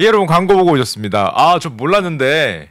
예, 여러분 광고 보고 오셨습니다. 아, 저 몰랐는데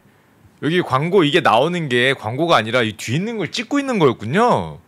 여기 광고 이게 나오는 게 광고가 아니라 이 뒤에 있는 걸 찍고 있는 거였군요.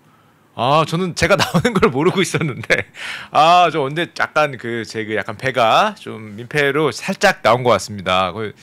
아, 저는 제가 나오는 걸 모르고 있었는데 아, 저 근데 약간 그 제 그 약간 배가 좀 민폐로 살짝 나온 것 같습니다. 그,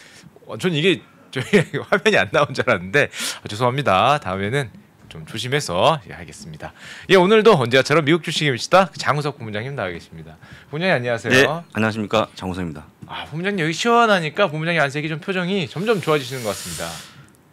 어, 전 이게 저희 화면이 안 나온 줄 알았는데 아, 죄송합니다. 다음에는 좀 조심해서 예, 하겠습니다. 예, 오늘도 언제처럼 미국 주식입니다. 장우석 부문장님 나와 계십니다. 부문장님 안녕하세요. 네, 안녕하십니까 장우석입니다. 아, 부문장님 여기 시원하니까 부문장님 안색이 좀 표정이 점점 좋아지시는 것 같습니다.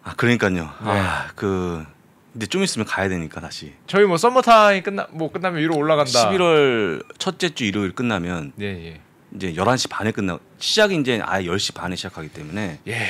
아 그러니까요. 네. 아 그 근데 좀 있으면 가야 되니까 다시. 저희 뭐 썸머 타임 끝나 뭐 끝나면 위로 올라간다. 11월 첫째 주 일요일 끝나면 예, 예. 이제 11시 반에 끝나 시작이 이제 아예 10시 반에 시작하기 때문에 예.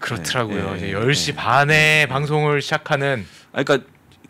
그렇더라고요. 네, 이제 네, 10시 네. 반에 방송을 시작하는 아, 그러니까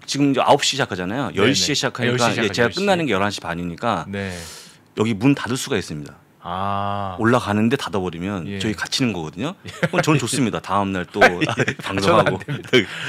지금 이제 9시 시작하잖아요. 10시에 네네. 시작하니까 10시 이제 시작하죠, 제가 10시. 끝나는 게 11시 반이니까 네. 여기 문 닫을 수가 있습니다. 아. 올라가는데 닫아버리면 예. 저희 갇히는 거거든요. 그럼 저는 좋습니다. 다음 날 또 방송하고 안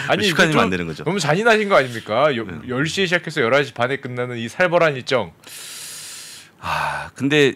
아니 이거 시간이면 좀안 되는 거죠. 너무 잔인하신 거 아닙니까? 여, 네. 10시에 시작해서 11시 반에 끝나는 이 살벌한 일정. 아 근데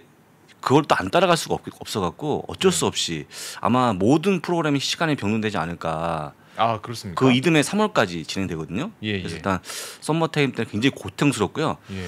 그걸 또 안 따라갈 수가 없, 없어 갖고 어쩔 네. 수 없이 아마 모든 프로그램이 시간이 변동되지 않을까. 아, 그렇습니까? 그 이듬해 3월까지 진행되거든요. 예, 그래서 예. 일단 썸머 타임 때는 굉장히 고통스럽고요. 예.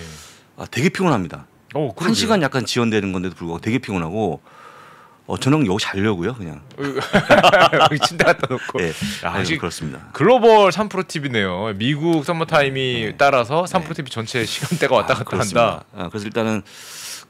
아, 되게 피곤합니다. 어, 한 시간 약간 지연되는 건데도 불구하고 되게 피곤하고 어, 저는 여기 자려고요, 그냥. 여기 침대 갖다 놓고. 예, 야, 아니, 아직 그렇습니다. 글로벌 3프로 TV네요. 미국 서머 타임이 따라서 3프로 TV 전체 시간대가 왔다 네. 아, 갔다 그렇습니다. 한다. 아, 그래서 일단은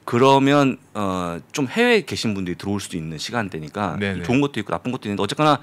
그러면 어, 좀 해외에 계신 분들이 들어올 수도 있는 시간대니까 네네. 좋은 것도 있고 나쁜 것도 있는데 어쨌거나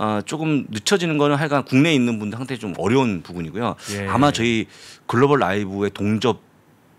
어, 조금 늦춰지는 거는 하여간 국내에 있는 분들한테 좀 어려운 부분이고요. 예. 아마 저희 글로벌 라이브의 동접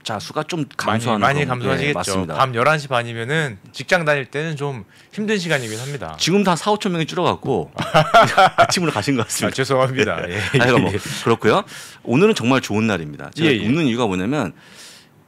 자 수가 좀 많이 감소하는 많이 그런- 감소하시겠죠. 예, 맞습니다. 밤 11시 반이면은 직장 다닐 때는 좀 힘든 시간이긴 합니다. 지금도 한 4, 5천 명이 줄어갔고 아침으로 가신 것 아, 같습니다. 죄송합니다. 예. 하여간 뭐 그렇고요. 오늘은 정말 좋은 날입니다. 제가 예, 예. 웃는 이유가 뭐냐면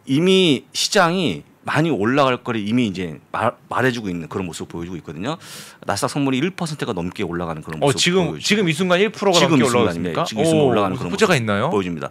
이미 시장이 많이 올라갈 거를 이미 이제 말, 말해주고 있는 그런 모습을 보여주고 있거든요. 나스닥 선물이 1%가 넘게 올라가는 그런 어, 모습 지금 보여주고 지금 이 순간 1%가 지금 넘게 올라갔습니까? 네, 지금 이 순간 오, 올라가는 그런 호재가 모습 있나요? 보여줍니다.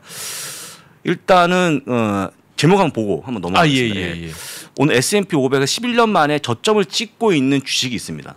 일단은 어, 제목 한번 보고 한번 아, 예, 넘어가겠습니다. 예, 예. 오늘 S&P 500에 11년 만에 저점을 찍고 있는 주식이 있습니다.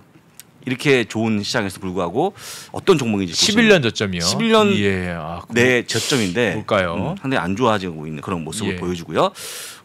이렇게 좋은 시장에서 불구하고 어떤 종목인지 보시면 11년 저점이요. 11년 예. 아, 그내 저점인데 뭘까요? 음, 상당히 안 좋아지고 있는 그런 모습을 예. 보여주고요.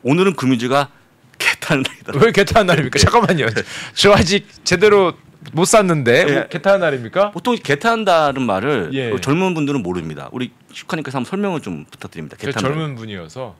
오늘은 금융주가 개탄 날이다. 왜 개탄 날입니까? 잠깐만요. 저 아직 제대로 못 샀는데 예. 뭐 개탄 날입니까? 보통 개탄다는 말을 예. 그 젊은 분들은 모릅니다. 우리 슈카님께서 한번 설명을 좀 부탁드립니다. 저 개탄 젊은 분이어서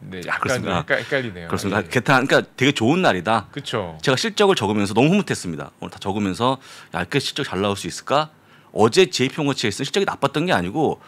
네, 약간 그렇습니다. 헷갈, 헷갈리네요. 그렇습니다. 예. 개탄 그러니까 되게 좋은 날이다. 그렇죠. 제가 실적을 적으면서 너무 흐뭇했습니다. 오늘 다 적으면서 야, 이렇게 실적 잘 나올 수 있을까? 어제 JP모거치에서 실적이 나빴던 게 아니고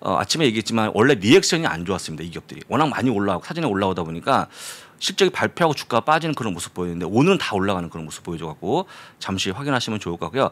어, 아침에 얘기했지만 원래 리액션이 안 좋았습니다. 이 기업들이 워낙 많이 올라오고 사진에 올라오다 보니까 실적이 발표하고 주가가 빠지는 그런 모습 보이는데 오늘은 다 올라가는 그런 모습 보여줘갖고 잠시 확인하시면 좋을 것 같고요.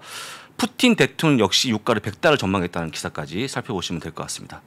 푸틴 대통령 역시 유가를 100달러 전망했다는 기사까지 살펴보시면 될 것 같습니다.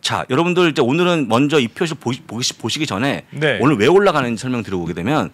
자, 여러분들 이제 오늘은 먼저 이 표시 보시, 보시, 보시기 전에 네. 오늘 왜 올라가는지 설명 드려보게 되면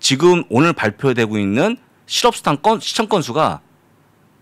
지금 오늘 발표되고 있는 실업수당 건 시청 건수가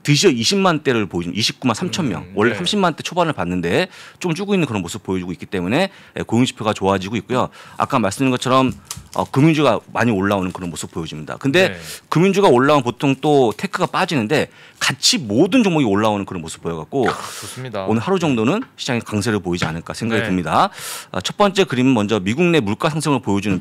드디어 20만 대를 보여준 29만 3천 명. 음, 원래 네. 30만 대 초반을 봤는데 좀 줄고 있는 그런 모습 보여주고 있기 때문에 예, 고용지표가 좋아지고 있고요. 아까 말씀드린 것처럼 어, 금융주가 많이 올라오는 그런 모습 보여집니다. 근데 네. 금융주가 올라오면 보통 또 테크가 빠지는데 같이 모든 종목이 올라오는 그런 모습 보여갖고 좋습니다. 오늘 하루 정도는 시장의 강세를 보이지 않을까 생각이 네. 듭니다. 아, 첫 번째 그림은 먼저 미국 내 물가 상승을 보여주는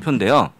표인데요.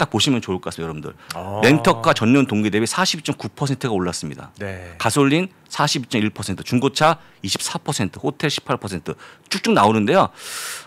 딱 보시면 좋을 것 같습니다, 여러분들. 아. 렌터가 전년 동기 대비 42.9%가 올랐습니다. 네. 가솔린 42.1%, 중고차 24%, 호텔 18% 쭉쭉 나오는데요.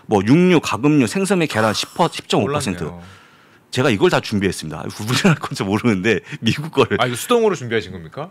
뭐 육류, 가금류, 생선의 계란 10% 10.5%. 몰랐네요. 제가 이걸 다 준비했습니다. 구분할 건지 모르는데 미국 거를 아 이거 수동으로 준비하신 겁니까?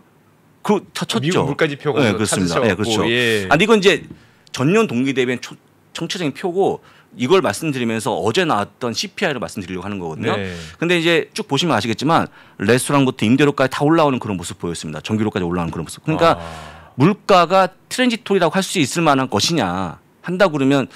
그 쳤죠. 미국 물가지표가 네, 그렇습니다. 네, 그렇죠. 예. 아니 이건 이제 전년 동기 대비엔 초- 총체적인 표고 이걸 말씀드리면서 어제 나왔던 CPI를 말씀드리려고 하는 거거든요. 네. 근데 이제 쭉 보시면 아시겠지만 레스토랑부터 임대료까지 다 올라오는 그런 모습 보였습니다. 전기료까지 올라오는 그런 모습. 그러니까 아. 물가가 트랜지토리라고 할 수 있을 만한 것이냐 한다 그러면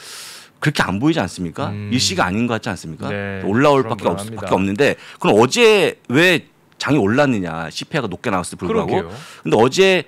그렇게 안 보이지 않습니까? 음. 일시가 아닌 것 같지 않습니까? 네, 올라올 밖에, 없. 밖에 없는데 그럼 어제 왜 장이 올랐느냐 CPI가 높게 나왔을 때 불구하고 그러게요. 근데 어제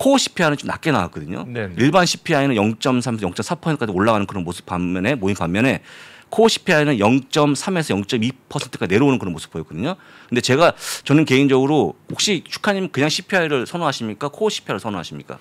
코어 CPI는 좀 낮게 나왔거든요. 네네. 일반 CPI는 0.3에서 0.4%까지 올라가는 그런 모습 반면에 모임 반면에 코어 CPI는 0.3에서 0.2%가 내려오는 그런 모습 보였거든요. 근데 제가 저는 개인적으로 혹시 슈카님 그냥 CPI를 선호하십니까? 코어 CPI를 선호하십니까?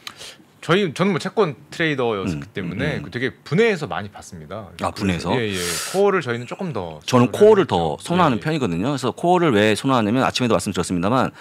저희 저는 뭐 채권 트레이더였기 음, 때문에 음, 음. 되게 분해해서 많이 봤습니다. 아, 분해서? 예예. 코어를 저희는 조금 더 저는 코어를. 더 선호하는 예, 예. 편이거든요. 그래서 코어를 왜 선호하냐면 아침에도 말씀드렸습니다만 어,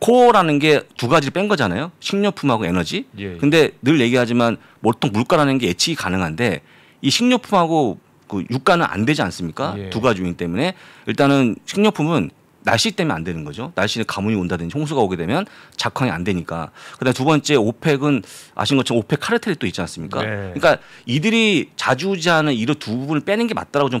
코어라는 게 두 가지를 뺀 거잖아요. 식료품하고 에너지. 예, 예. 근데 늘 얘기하지만 보통 물가라는 게 예측이 가능한데 이 식료품하고 그 유가는 안 되지 않습니까? 예. 두 가지 요인 때문에 일단은 식료품은 날씨 때문에 안 되는 거죠. 날씨에 가뭄이 온다든지 홍수가 오게 되면 작황이 안 되니까. 그다음 두 번째 오펙은 아신 것처럼 오펙 카르텔이 또 있지 않습니까? 네. 그러니까 이들이 좌지우지하는 이런 두 부분을 빼는 게 맞다라고 좀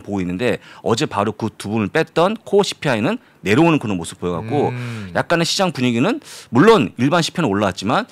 보고 있는데 어제 바로 그 두 부분을 뺐던 core CPI는 내려오는 그런 모습 보여갖고 음. 약간의 시장 분위기는 물론 일반 CPI는 올라왔지만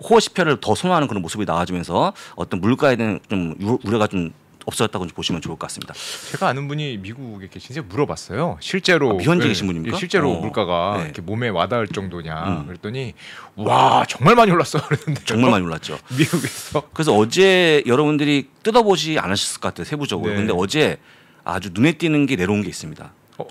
core CPI를 더 선호하는 그런 모습이 나와주면서 어떤 물가에 대한 좀 우- 우려가 좀 없었다고 보시면 좋을 것 같습니다. 제가 아는 분이 미국에 계신데 물어봤어요. 실제로 아, 미현재 예, 계신 분입니까? 예, 실제로 어. 물가가 네. 이렇게 몸에 와닿을 정도냐 음. 그랬더니 와 정말 많이 올랐어 그랬는데 정말 많이 올랐죠. 미국에서 그래서 어제 여러분들이 뜯어보지 않으셨을 것 같아요 세부적으로. 네. 근데 어제 아주 눈에 띄는 게 내려온 게 있습니다. 어,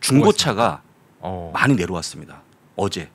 중고차가 어. 많이 내려왔습니다. 어제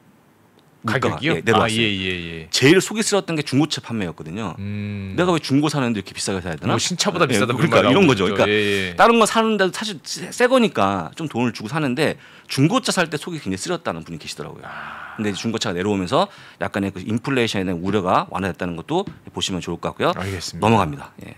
물가가? 예, 내려왔어요. 아예예 예. 제일 속이 쓰렸던 게 중고차 판매였거든요. 음. 내가 왜 중고 사는데 이렇게 비싸게 사야 되나? 뭐 신차보다 예, 비싸다 그러니까 이런 거죠. 그러니까 예, 예. 다른 거 사는데도 사실 새- 새 거니까 좀 돈을 주고 사는데 중고차 살 때 속이 굉장히 쓰렸다는 분이 계시더라고요. 아. 근데 중고차가 내려오면서 약간의 그 인플레이션에 대한 우려가 완화됐다는 것도 보시면 좋을 것 같고요. 알겠습니다. 넘어갑니다. 예.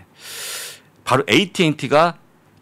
바로 AT&T가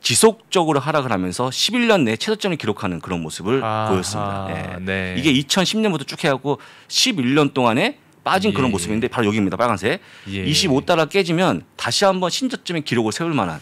지속적으로 하락을 하면서 11년 내 최저점을 기록하는 그런 모습을 아하, 보였습니다. 예. 네. 이게 2010년부터 쭉 해갖고 11년 동안에 빠진 그런 예. 모습인데 바로 여기입니다. 빨간색. 예. 25달러 깨지면 다시 한번 신저점의 기록을 세울 만한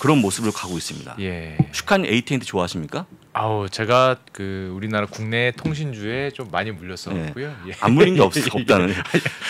그런 모습을 가고 있습니다. 예. 슈카님 AT&T 좋아하십니까? 아우 제가 그 우리나라 국내 통신주에 좀 많이 물렸었고요. 예. 안 물린 게 없, 없다는.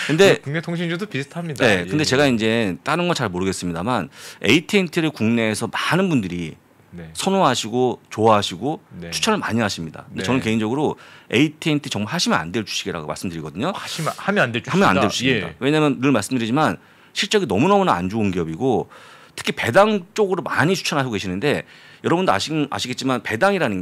근데 국내 통신주도 비슷합니다. 네, 예. 근데 제가 이제 다른 건 잘 모르겠습니다만 AT&T를 국내에서 많은 분들이 네. 선호하시고 좋아하시고 네. 추천을 많이 하십니다. 근데 네. 저는 개인적으로 AT&T 정말 하시면 안 될 주식이라고 말씀드리거든요. 하시면 하면 안될 줄. 하면 안 될 주식입니다. 예. 왜냐하면 늘 말씀드리지만 실적이 너무너무나 안 좋은 기업이고 특히 배당 쪽으로 많이 추천하고 계시는데 여러분도 아시, 아시겠지만 배당이라는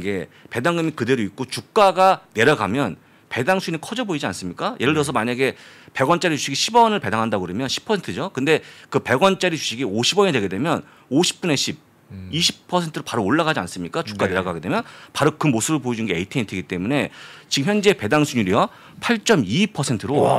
게 배당금이 그대로 있고 주가가 내려가면 배당 수익이 커져 보이지 않습니까? 예를 들어서 만약에 100원짜리 주식이 10원을 배당한다고 그러면 10%죠. 근데 그 100원짜리 주식이 50원이 되게 되면 50분의 10, 음. 20%로 바로 올라가지 않습니까? 주가 네. 내려가게 되면 바로 그 모습을 보여준 게 AT&T이기 때문에 지금 현재 배당 수익률이요 8.22%로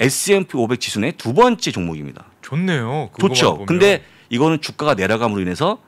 S&P 500 지수 내두 번째 종목입니다. 좋네요. 좋죠. 보면. 근데 이거는 주가가 내려감으로 인해서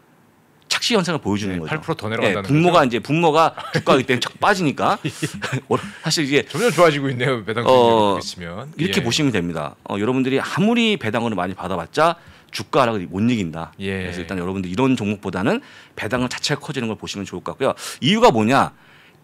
착시 현상을 보여주는 네, 거죠. 8%더 내려간다는 예, 분모가 거죠? 이제 분모가 주가이기 때문에 착 빠지니까 사실 이게 점점 좋아지고 있네요. 배당 어, 보시면 이렇게 예. 보시면 됩니다. 어, 여러분들이 아무리 배당을 많이 받아봤자 주가 하락을 못 이긴다. 예. 그래서 일단 여러분들 이런 종목보다는 배당을 자체가 커지는 걸 보시면 좋을 것 같고요. 이유가 뭐냐?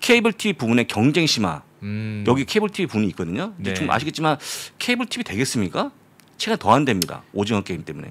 케이블 TV 부분의 경쟁 심화. 음. 여기 케이블 TV 부분이 있거든요. 네. 좀 아시겠지만 케이블 TV 되겠습니까? 체가 더안 됩니다. 오징어 게임 때문에.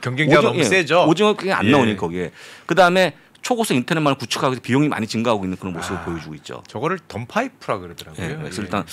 경쟁자가 너무 예, 세죠. 오징어 게임 안 예. 나오니 거기에. 그 다음에 초고속 인터넷망을 구축하고 있어서 비용이 많이 증가하고 있는 그런 모습을 아. 보여주고 있죠. 저거를 던파이프라 그러더라고요. 예, 그래서 예. 일단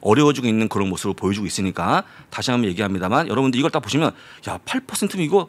어려워지고 있는 그런 모습을 보여주고 있으니까 다시 한번 얘기합니다만 여러분들 이걸 딱 보시면 야 8%면 이거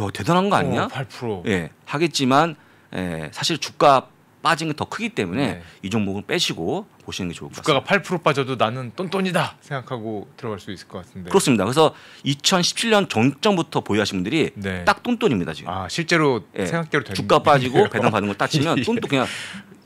야 대단한 거 아니냐? 어, 8%. 예 하겠지만 예, 사실 주가 빠진 게 더 크기 때문에 네. 이 종목은 빼시고 보시는 게 좋을 것 같습니다. 주가가 8% 빠져도 나는 똔똔이다 생각하고 들어갈 수 있을 것 같은데. 그렇습니다. 그래서 2017년 전점부터 보유하신 분들이 네. 딱 똔똔입니다 지금. 아 실제로 예, 생각대로 되는 주가 빠지고. 배당 받는 걸 따치면 예. 똔똔 그냥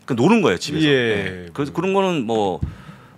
그 노는 거예요 집에서. 예. 예. 그래서 그런 거는 뭐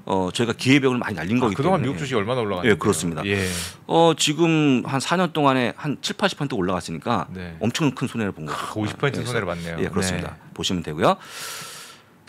어, 저희가 기회벽을 많이 날린 아, 거기 그동안 때문에. 미국 주식 이 얼마나 올라갔는데? 예, 그렇습니다. 예. 어 지금 한 4년 동안에 한 7, 80% 올라갔으니까 네. 엄청 큰 손해를 본 거죠. 50% 그래서- 손해를 봤네요. 예, 그렇습니다. 네. 보시면 되고요.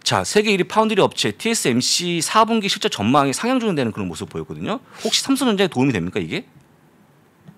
자, 세계 1위 파운드리 업체 TSMC 4분기 실적 전망이 상향 조정되는 그런 모습 보였거든요. 혹시 삼성전자에 도움이 됩니까 이게?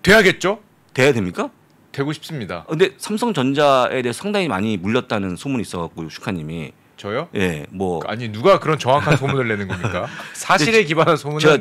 돼야겠죠? 돼야 됩니까? 되고 싶습니다. 어, 근데 삼성전자에 대해 서 상당히 많이 물렸다는 소문이 있어 갖고 슈카님이 저요? 예, 뭐 아니 누가 그런 정확한 소문을 내는 겁니까? 사실에 기반한 소문은 제가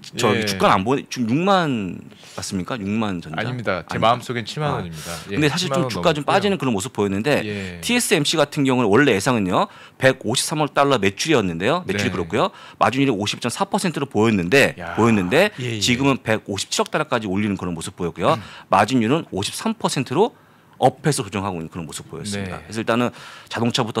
저 예. 주가는 안 보내 지금 6만 맞습니까? 6만 전자 아닙니다. 제 아니, 마음 속엔 7만 아. 원입니다. 예, 근데 사실 7만 좀원 주가 좀. 빠지는 그런 모습 보였는데 예. TSMC 같은 경우는 원래 예상은요 153억 달러 매출이었는데요 매출이 네. 그렇고요 마진율이 50.4%로 보였는데 야. 보였는데 예, 예. 지금은 157억 달러까지 올리는 그런 모습 보였고요 마진율은 53%로 업해서 조정하고 있는 그런 모습 보였습니다. 네. 그래서 일단은 자동차부터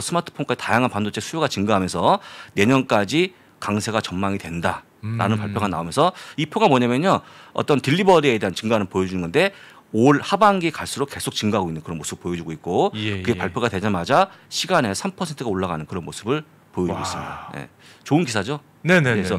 스마트폰까지 다양한 반도체 수요가 증가하면서 내년까지 강세가 전망이 된다 라는 음. 발표가 나오면서 이 표가 뭐냐면요 어떤 delivery에 대한 증가는 보여주는 건데 올 하반기 갈수록 계속 증가하고 있는 그런 모습 보여주고 있고 예, 그게 예. 발표가 되자마자 시간에 3%가 올라가는 그런 모습을 보여주고 와. 있습니다. 예. 좋은 기사죠. 네네네. 그래서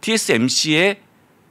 TSMC의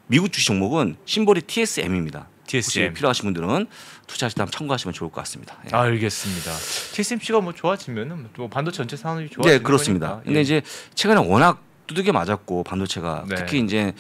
미국 주식 종목은 심볼이 TSM입니다. 혹시 TSM. 필요하신 분들은 한번 참고하시면 좋을 것 같습니다. 예. 알겠습니다. TSMC가 뭐 좋아지면은 뭐 반도체 전체 산업이 좋아지는 네, 그렇습니다. 거니까. 근데 예. 이제 최근에 워낙 두들겨 맞았고 반도체가 네. 특히 이제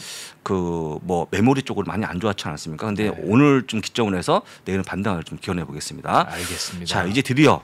그 뭐 메모리 쪽으로 많이 안 좋았지 않았습니까? 근데 네. 오늘 좀 기점으로 해서 내일은 반등을 좀 기원해 보겠습니다. 알겠습니다. 자, 이제 드디어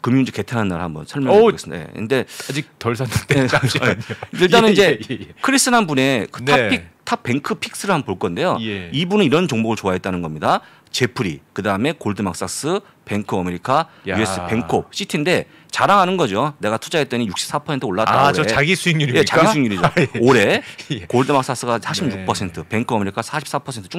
금융주 개탄한 날 한번 설명해 오! 보겠습니다. 네. 근데 아직 덜 샀는데 네, 잠시만요. 일단은 예, 이제 예, 예. 크리스란 분의 그 네. top pick top bank picks를 한번 볼 건데요. 예. 이분은 이런 종목을 좋아했다는 겁니다. 제프리, 그 다음에 골드만삭스, 뱅크 어메리카, 야. US Bancorp, 시티인데 자랑하는 거죠. 내가 투자했더니 64% 올랐다고. 아, 저 해. 자기 수익률입니까? 예, 자기 수익률이죠. 올해 예. 골드만삭스가 46%, 뱅크 어메리카 44%쭉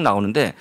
나오는데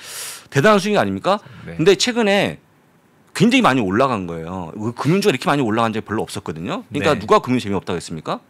대단한 수익 아닙니까? 네. 근데 최근에 굉장히 많이 올라간 거예요. 그 금융주가 이렇게 많이 올라간 적이 별로 없었거든요. 그러니까 네. 누가 금융 재미없다고 했습니까?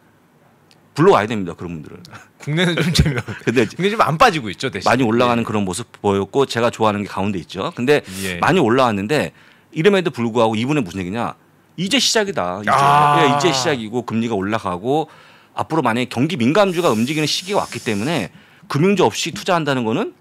불러와야 됩니다. 그런 분들은. 국내는 좀 재미없. 근데 근데 좀안 빠지고 있죠 대신. 많이 올라가는 그런 모습 보였고 제가 좋아하는 게 가운데 있죠. 근데 예. 많이 올라왔는데 이름에도 불구하고 이분의 무슨 얘기냐? 이제 시작이다. 이제, 아. 예, 이제 시작이고 금리가 올라가고 앞으로 만약에 경기 민감주가 움직이는 시기가 왔기 때문에 금융주 없이 투자한다는 거는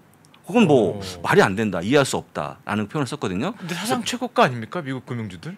그건 뭐 오. 말이 안 된다. 이해할 수 없다라는 표현을 썼거든요. 근데 사상 최고가 아닙니까 미국 금융주들?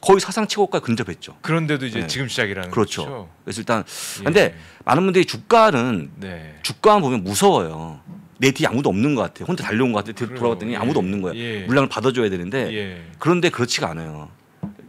거의 사상 최고가 근접했죠. 그런데도 이제 네. 지금 시작이라는 그렇죠. 거죠. 그래서 일단 예. 근데 많은 분들이 주가는 네. 주가만 보면 무서워요. 내 뒤에 아무도 없는 것 같아요. 혼자 달려온 것 같아요. 뒤로 그래요. 돌아봤더니 예. 아무도 없는 거예요. 예. 물량을 받아줘야 되는데 예. 그런데 그렇지가 않아요.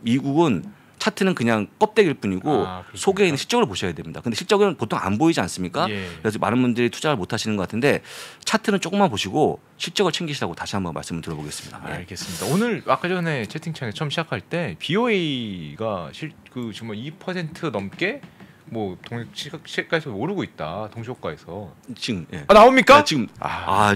미국은 차트는 그냥 껍데기일 뿐이고 아? 속에 있는 실적을 보셔야 됩니다. 근데 실적은 보통 안 보이지 않습니까? 예. 그래서 많은 분들이 투자를 못 하시는 것 같은데 차트는 조금만 보시고 실적을 챙기시라고 다시 한번 말씀을 드려보겠습니다. 예. 알겠습니다. 오늘 아까 전에 채팅창에 처음 시작할 때 BOA가 실그 지금 2% 넘게 뭐 동시가에서 오르고 있다 동시 효과에서 지금 예. 아 나옵니까? 아, 지금 아, 아,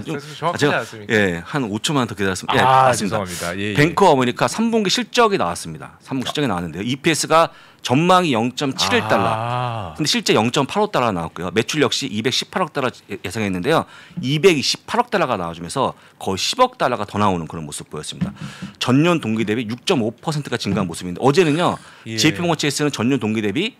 좀- 정확하지 제가 않습니까? 예, 한 5초만 더 기다렸습니다. 예, 아 맞습니다. 죄송합니다. 예, 예. 뱅커 어메리카 3분기 실적이 나왔습니다. 3분기 실적이 나왔는데요. EPS가 전망이 0.71달러. 아, 근데 실제 0.85달러 나왔고요. 매출 역시 218억 달러 예상했는데요. 228억 달러가 나와주면서 거의 10억 달러가 더 나오는 그런 모습 보였습니다. 전년 동기 대비 6.5%가 증가한 모습인데 어제는요. 예. JP모건 체스는 전년 동기 대비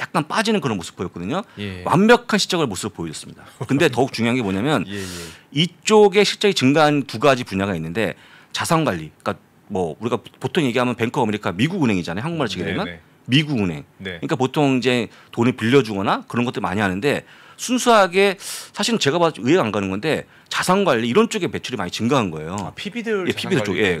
약간 빠지는 그런 모습 보였거든요. 예. 완벽한 실적을 모습을 보여줬습니다. 근데 더욱 중요한 게 뭐냐면 예, 예. 이쪽에 실적이 증가한 두 가지 분야가 있는데 자산 관리. 그러니까 뭐 우리가 보통 얘기하면 뱅크 어메리카 미국 은행이잖아요. 한국말로 치게 되면 네, 네. 미국 은행. 네. 그러니까 보통 이제 돈을 빌려주거나 그런 것들 많이 하는데 순수하게 사실은 제가 봐도 이해가 안 가는 건데 자산 관리 이런 쪽에 매출이 많이 증가한 거예요. 아, PB들 예, PB들 쪽. 예.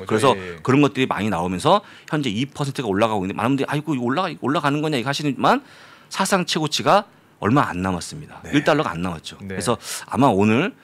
그래서 그런 것들이 많이 나오면서 현재 2%가 올라가고 있는데 많은 분들이 아이고 올라가 올라가는 거냐 이거 하시지만 사상 최고치가 얼마 안 남았습니다. 네. 1달러가 안 남았죠. 네. 그래서 아마 오늘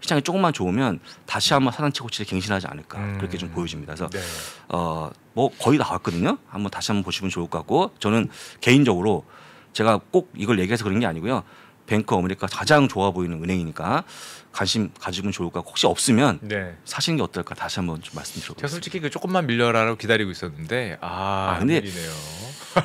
시장이 조금만 좋으면 다시 한번 사상 최고치를 갱신하지 않을까 음. 그렇게 좀 보여집니다. 그래서 네. 어뭐 거의 나왔거든요. 한번 다시 한번 보시면 좋을 것 같고 저는 개인적으로 제가 꼭 이걸 얘기해서 그런 게 아니고요. 뱅크 어메리카 가장 좋아 보이는 은행이니까 관심 가지면 좋을 것 같고 혹시 없으면 네. 사시는 게 어떨까 다시 한번 좀 말씀드려보겠습니다. 제가 솔직히 그 조금만 밀려라라고 기다리고 있었는데 아, 아, 근데 밀리네요.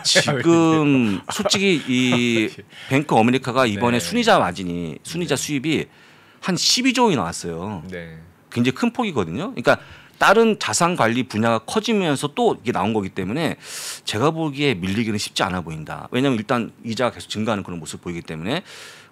지금 솔직히 이 뱅크 어메리카가 이번에 네. 순이자 마진이 순이자 수입이 한 12조 원이 나왔어요. 네. 굉장히 큰 폭이거든요. 그러니까 다른 자산 관리 분야가 커지면서 또 이게 나온 거기 때문에 제가 보기에 밀리기는 쉽지 않아 보인다. 왜냐하면 일단 이자가 계속 증가하는 그런 모습 보이기 때문에.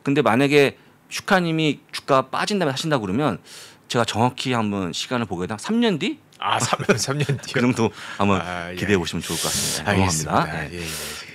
근데 만약에 슈카님이 주가 빠진 다음에 하신다 그러면 제가 정확히 한번 시간을 보게 되면 3년 뒤? 아, 3년 3년 뒤. 그 정도 한번 아, 예. 기대해 보시면 좋을 것 같습니다. 알겠습니다. 넘어갑니다. 네. 예, 예.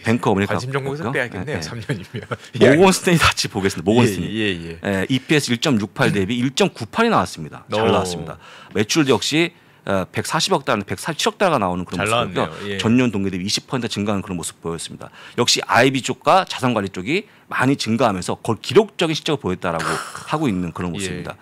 뱅크 어메리카 관심 종목에서. 빼야겠네요. 네, 네. 3년이면. 모건 스탠리 같이 보겠습니다. 모건 스탠리. 예, 예, 예. 예, EPS 1.68 대비 1.98이 나왔습니다. 잘 오. 나왔습니다. 매출도 역시 어, 140억 달러, 147억 달러가 나오는 그런 잘 모습이고요. 예. 전년 동기 대비 20% 증가하는 그런 모습 보였습니다. 역시 IB 쪽과 자산관리 쪽이 많이 증가하면서 거의 기록적인 실적을 보였다라고 하고 있는 그런 모습입니다.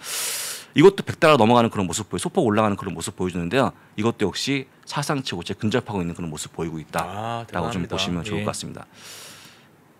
이것도 100달러 넘어가는 그런 모습 보여, 소폭 올라가는 그런 모습 보여주는데요. 이것도 역시 사상 최고치에 근접하고 있는 그런 모습 보이고 아, 있다라고 좀 대단합니다. 보시면 좋을 예. 것 같습니다.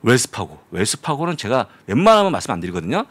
웰스파고, 웰스파고는 제가 웬만하면 말씀 안 드리거든요.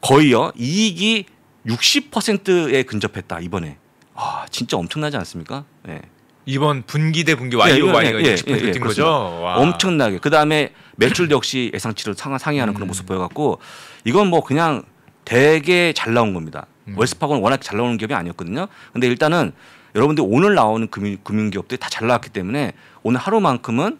거의요 이익이 60%에 근접했다 이번에. 아 진짜 엄청나지 않습니까? 예. 이번 분기 대 분기 예, YOY가 예, 60% 예, 예, 뛴 그렇습니다. 거죠. 와. 엄청나게. 그 다음에 매출 역시 예상치를 상하- 상회하는 그런 음. 모습 보여갖고 이건 뭐 그냥 되게 잘 나온 겁니다. 음. 웰스파고는 워낙 잘 나오는 기업이 아니었거든요. 근데 일단은 여러분들 오늘 나오는 금융, 금융기업들이 다 잘 나왔기 때문에 오늘 하루만큼은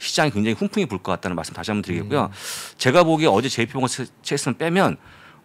시장이 굉장히 훈풍이 불 것 같다는 말씀 다시 한번 드리겠고요. 음. 제가 보기에 어제 JP모건 체스는 빼면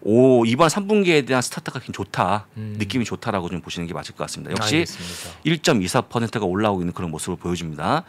오 이번 3분기에 대한 스타트가 굉장히 좋다 음. 느낌이 좋다라고 좀 보시는 게 맞을 것 같습니다. 역시 알겠습니다. 1.24%가 올라오고 있는 그런 모습을 보여줍니다.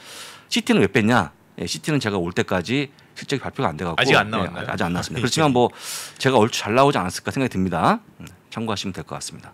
시티는 왜 뺐냐? 예, 시티는 제가 올 때까지 실적이 발표가 안 돼갖고 아직 안 나왔나요? 예, 아직 안 나왔습니다. 아, 그렇지만 뭐 제가 얼추 잘 나오지 않았을까 생각이 듭니다. 음, 참고하시면 될 것 같습니다.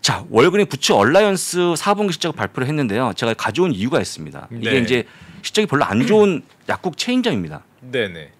자 월그린 부츠 얼라이언스 4분기 실적을 발표를 했는데요. 제가 가져온 이유가 있습니다. 이게 네. 이제 실적이 별로 안 좋은 약국 체인점입니다. 네네.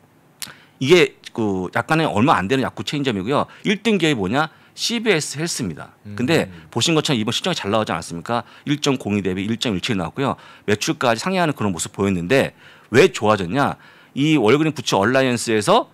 이게 그 약간의 얼마 안 되는 약국 체인점이고요. 1등 기업이 뭐냐? CVS 헬스입니다. 근데 음. 보신 것처럼 이번 실적이 잘 나오지 않았습니까? 1.02 대비 1.17 나왔고요. 매출까지 상회하는 그런 모습 보였는데 왜 좋아졌냐? 이 월그린 부츠 얼라이언스에서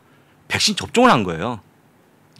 백신 접종을 한 거예요.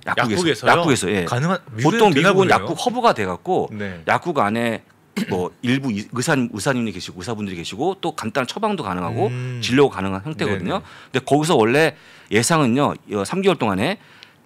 약국에서. 약국에서 예. 가능한 보통 미국은. 약국 허브가 돼 갖고 네. 약국 안에 뭐 일부 이- 의사 의사님이 계시고 의사분들이 계시고 또 간단한 처방도 가능하고 음. 진료가 가능한 형태거든요. 네네. 근데 거기서 원래 예상은요, 어, 3개월 동안에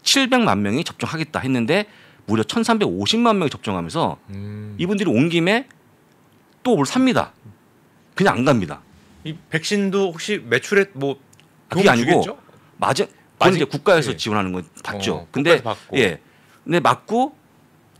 700만 명이 접종하겠다 했는데 무려 1,350만 명이 접종하면서 음. 이분들이 온 김에 또 뭘 삽니다. 그냥 안 갑니다. 이 백신도 혹시 매출에 뭐 그게 아니고 주겠죠? 그건 맞은- 이제 국가에서 예. 지원하는 건 봤죠. 어, 근데 받고. 예, 근데 맞고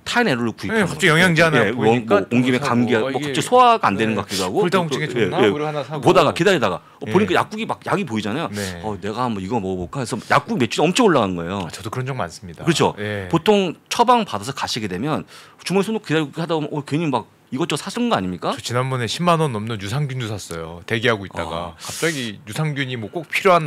타이네로를 구입하는 네, 갑자기 영양제 하나 예, 보이니까 뭐, 온 김에 또 감기. 뭐 갑자기 소화가 안 되는 네. 것 같기도 하고 골다공증에 또- 좋나? 예, 예. 하나 사고. 보다가 기다리다가 어, 예. 보니까 약국이 막 약이 보이잖아요. 네. 어, 내가 한번 이거 먹어볼까 해서 약국 매출이 엄청 올라간 거예요. 아, 저도 그런 적 많습니다. 그렇죠. 예. 보통 처방 받아서 가시게 되면 주머니 손 놓고 기다리고 하다 보면 어, 괜히 막 이것저것 사는 거 아닙니까? 저 지난번에 10만 원 넘는 유산균도 샀어요. 대기하고 있다가 아. 갑자기 유산균이 뭐 꼭 필요한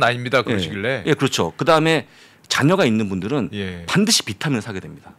나이입니다 그러시길래 예, 그렇죠. 그 다음에 자녀가 있는 분들은 예. 반드시 비타민을 사게 됩니다.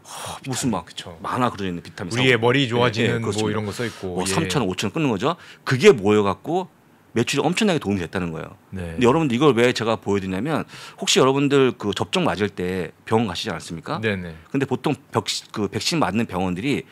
무슨 막 그쵸. 만화 그려져 있는 비타민. 우리의 사고. 머리 예, 좋아지는 예, 뭐 그렇습니다. 이런 거 써 있고 뭐 예. 3천 원, 5천 원 끊는 거죠. 그게 모여 갖고 매출이 엄청나게 도움이 됐다는 거예요. 네. 근데 여러분들 이걸 왜 제가 보여드리냐면 혹시 여러분들 그 접종 맞을 때 병원 가시지 않습니까? 네네. 근데 보통 벽, 그 백신 맞는 병원들이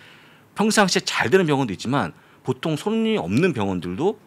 평상시에 잘 되는 병원도 있지만 보통 손이 없는 병원들도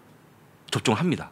접종을 합니다.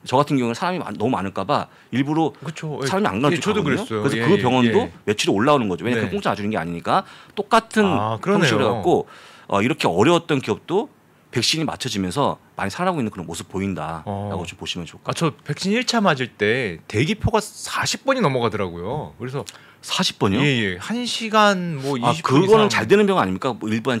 저 같은 경우는 사람이 많- 너무 많을까봐 일부러 그렇죠. 사람이 안 가는 예, 쪽 저도. 그랬어요. 그래서 예, 그 예, 병원도 예. 매출이 올라오는 거죠. 왜냐하면 네. 그 공짜 놔주는 게 아니니까 똑같은 아. 형식을 갖고 어, 이렇게 어려웠던 기업도 백신이 맞춰지면서 많이 살아나고 있는 그런 모습 보인다라고 어. 좀 보시면 좋을 것 아, 저 백신 1차 맞을 때 대기표가 40번이 넘어가더라고요. 그래서 같아요. 40번이요? 예, 예. 1시간 뭐 20분 아, 그거는 이상 잘 되는 병원 아닙니까? 뭐 일반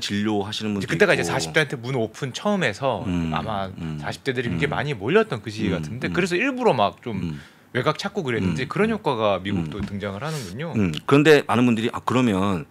진료 하시는 분들 그때가 이제 40대한테 문 오픈 처음에서 음, 아마 음, 40대들이 이렇게 음. 많이 몰렸던 그 시기 음, 같은데 음. 그래서 일부러 막좀 음. 외곽 찾고 그랬는데 음. 그런 효과가 미국도 등장을 하는군요. 음, 그런데 많은 분들이 아 그러면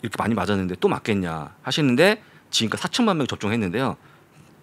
이렇게 많이 맞았는데 또 맞겠냐 하시는데 지금까지 4천만 명 접종했는데요.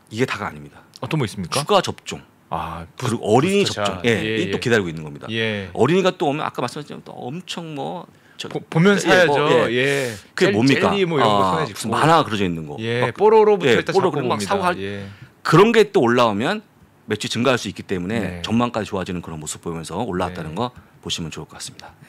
이게 다가 아닙니다. 어떤 거 있습니까? 추가 접종 아, 부- 그리고 어린이 부스터샷. 접종 예, 예, 예. 기다리고 있는 겁니다. 예. 어린이가 또 오면 아까 말씀하셨지만 또 엄청 뭐 저, 보, 보면 예, 사야죠. 뭐, 예. 그게 젤- 뭡니까? 뭐 아. 무슨 만화 그려져 있는 거. 예. 막 뽀로로부터 예, 일단 뽀로로 그런 막 봅니다. 사고 할- 예. 그런 게 또 올라오면 매출 증가할 수 있기 때문에 네. 전망까지 좋아지는 그런 모습 보이면서 올라왔다는 네. 거 보시면 좋을 것 같습니다. 네.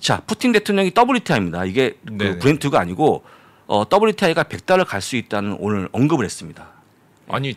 자, 푸틴 대통령이 WTI입니다. 이게 그 네네. 브렌트가 아니고 어, WTI가 100달러 갈 수 있다는 오늘 언급을 했습니다. 아니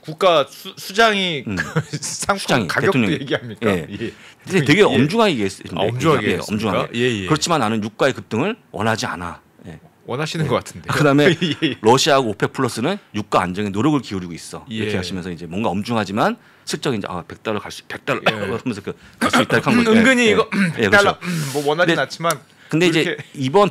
국가 수, 수장이 음. 그 수장이, 가격도. 얘기합니까? 예. 예. 근데 되게 예. 엄중하게 얘기했습니다. 아, 엄중하게 예? 엄중하게. 예, 예. 그렇지만 나는 유가의 급등을 원하지 않아. 예. 원하시는 것 같은데. 그다음에 예, 예. 러시아하고 오펙 플러스는 유가 안정에 노력을 기울이고 있어. 이렇게 예. 하시면서 이제 뭔가 엄중하지만 슬쩍 이제 아 100달러 갈 수 100달러 예. 하면서 갈수 있다 한 거죠. 은근히 예, 이거 예. 예, 100달러 그렇죠. 음, 뭐 원하진 않지만 근데 이제 이번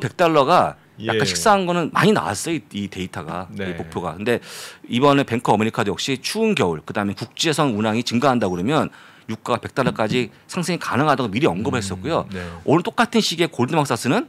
100달러가 약간 예. 시사한 거는 많이 나왔어요. 이, 이 데이터가 네. 이 목표가. 근데 이번에 뱅크 어메리카도 역시 추운 겨울 그다음에 국제선 운항이 증가한다 그러면 유가가 100달러까지 상승이 가능하다고 미리 언급을 했었고요. 네. 오늘 똑같은 시기에 골드막사스는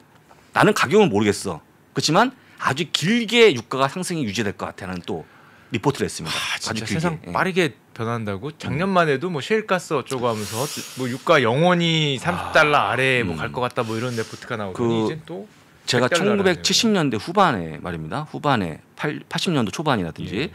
나는 가격은 모르겠어. 그렇지만 아주 길게 유가가 상승이 유지될 것 같아는 또 리포트를 했습니다. 아, 진짜. 세상 예. 빠르게 변한다고 작년만 해도 뭐 셰일가스 어쩌고 하면서 뭐 유가 영원히 30달러 아, 래에 뭐 음. 갈것 같다 뭐 이런 레포트가 나오더니 그 이제 또 제가 100달러라네요. 1970년대 후반에 말입니다. 후반에 8, 80년도 초반이라든지 예.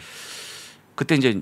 그때 이제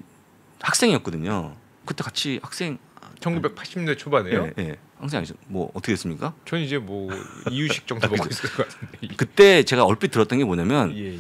학생이었거든요. 그때 같이 학생 1980년대 초반에요. 예, 예. 아니죠. 뭐 어떻게 됐습니까? 전 이제 뭐 이유식 정도 먹고 있을 것 같은데. 그때 제가 얼핏 들었던 게 뭐냐면 예, 예.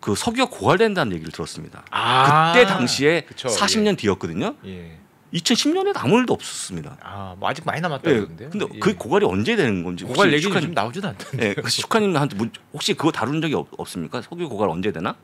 그 석유가 고갈된다는 얘기를 들었습니다. 아, 그때 당시에 그쵸, 40년 뒤였거든요. 예. 2010년에 아무 일도 없었습니다. 아, 뭐 아직 많이 남았다 예. 근데 예. 그 고갈이 언제 되는 건지 고갈 슈카님- 좀 나오지도 않던데. 예, 그 문- 혹시 그거 다룬 적이 없, 없습니까? 석유 고갈 언제 되나?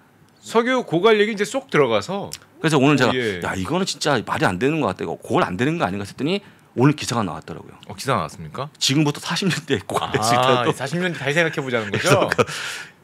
석유 고갈 얘기 이제 쏙 들어가서 그래서 오늘 제가 예. 야 이거는 진짜 말이 안 되는 것 같다. 이거 고갈 안 되는 거 아닌가 했더니 오늘 기사가 나왔더라고요. 어, 기사 나왔습니까? 지금부터 40년대 고갈됐을 아, 때도 40년 다시 생각해 보자는 거죠.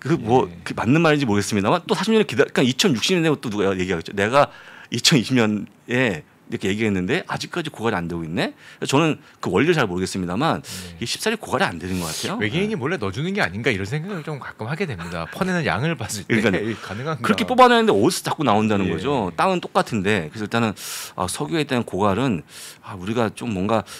그뭐 예. 그 맞는 말인지 모르겠습니다만 또 40년을 기다 그러니까 2060년에 또 누가 얘기하겠죠. 내가 2020년에 이렇게 얘기했는데 아직까지 고갈이 안 되고 있네. 저는 그 원리를 잘 모르겠습니다만 이 쉽사리 고갈이 안 되는 것 같아요. 네. 외계인이 몰래 넣어주는 게 아닌가 이런 생각을 좀 가끔 하게 됩니다. 퍼내는 양을 봤을 때 그러니까 이게 가능한가? 그렇게 뽑아내는데 어디서 자꾸 나온다는 예. 거죠. 땅은 똑같은데 그래서 일단은 아, 석유에 대한 고갈은 아, 우리가 좀 뭔가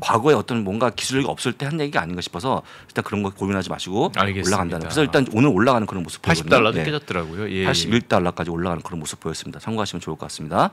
과거에 어떤 뭔가 기술력이 없을 때 한 얘기가 아닌가 싶어서 일단 그런 거 고민하지 마시고 알겠습니다. 올라간다는. 그래서 일단 오늘 올라가는 그런 모습 보이거든요. 80달러도 네. 깨졌더라고요. 예. 81달러까지 올라가는 그런 모습 보였습니다. 참고하시면 좋을 것 같습니다.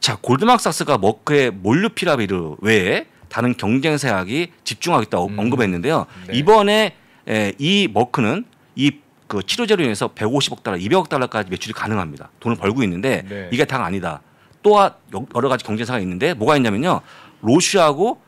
자, 골드막삭스가 머크의 몰루피라비르 외에 다른 경쟁 사 약이 집중하겠다 고 음. 언급했는데요. 네. 이번에 에, 이 머크는 이 그 치료제로 인해서 150억 달러, 200억 달러까지 매출이 가능합니다. 돈을 벌고 있는데 네. 이게 다가 아니다. 또한 여러 가지 경쟁사가 있는데 뭐가 있냐면요. 로슈하고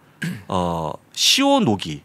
어 시오노기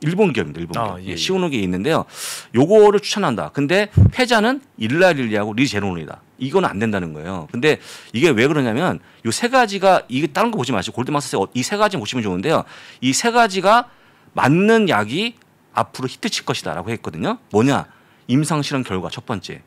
일본 기업입니다. 일본 기업. 아, 예, 예, 예. 시오노기에 있는데요. 요거를 추천한다. 근데 패자는 일라릴리하고 리제로놀이다. 이거는 안 된다는 거예요. 근데 이게 왜 그러냐면 요세 가지가 이게 다른 거 보지 마시고 골드마스의 이세 가지 보시면 좋은데요. 이 세 가지가 맞는 약이 앞으로 히트칠 것이다라고 했거든요. 뭐냐? 임상 실험 결과 첫 번째.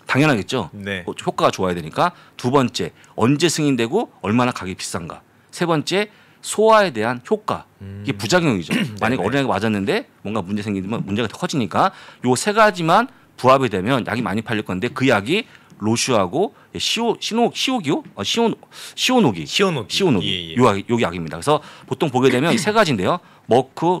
당연하겠죠. 네. 어, 효과가 좋아야 되니까 두 번째 언제 승인되고 얼마나 가격이 비싼가 세 번째 소화에 대한 효과 이게 부작용이죠 만약 네네. 어린애가 맞았는데 뭔가 문제 생기면 문제가 더 커지니까 요 세 가지만 부합이 되면 약이 많이 팔릴 건데 그 약이 로슈하고 시오 시노 시오기요 어, 시오 시오노기 시오노기. 시오노기 예, 예. 요, 약, 요 약입니다. 그래서 보통 보게 되면 이세 가지인데요. 머크,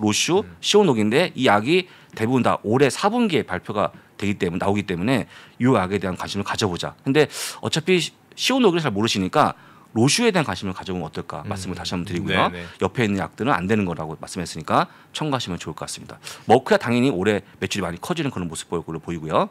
로슈, 음. 시오노기인데 이 약이 대부분 다 올해 4분기에 발표가 되기 때문에 나오기 때문에 이 약에 대한 관심을 가져보자. 근데 어차피 시- 시오노기를 잘 모르시니까 로슈에 대한 관심을 가져보면 어떨까 말씀을 다시 한번 드리고요. 음. 네네. 옆에 있는 약들은 안 되는 거라고 말씀했으니까 참고하시면 좋을 것 같습니다. 머크야 당연히 올해 매출이 많이 커지는 그런 모습 보일 걸로 보이고요.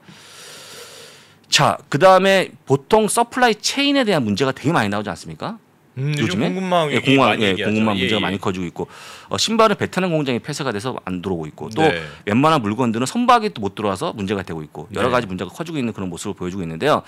자, 그 다음에 보통 supply chain에 대한 문제가 되게 많이 나오지 않습니까? 음, 요즘 요즘에 공급망 예, 공항, 예. 공급망 예, 문제가 예. 많이 커지고 있고 어, 신발은 베트남 공장이 폐쇄가 돼서 안 들어오고 있고 또 네. 웬만한 물건들은 선박이 또 못 들어와서 문제가 되고 있고 여러 네. 가지 문제가 커지고 있는 그런 모습을 보여주고 있는데요.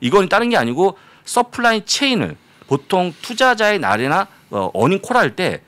이건 다른 게 아니고 supply chain을 보통 투자자의 날이나 어, earning call할 때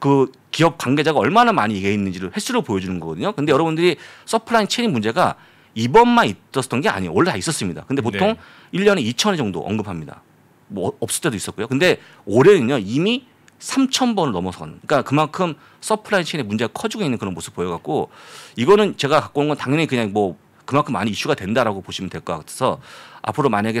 그 기업 관계자가 얼마나 많이 이게 있는지를 횟수로 보여주는 거거든요. 근데 여러분들이 supply chain 문제가 이번만 있었던 게 아니에요. 원래 다 있었습니다. 근데 보통 네. 일 1년에 2천회 정도 언급합니다. 뭐 없을 때도 있었고요. 근데 올해는요 이미 3천 번을 넘어선. 그러니까 그만큼 supply chain의 문제가 커지고 있는 그런 모습 보여갖고 이거는 제가 갖고 온 건 당연히 그냥 뭐 그만큼 많이 이슈가 된다라고 보시면 될 것 같아서 앞으로 만약에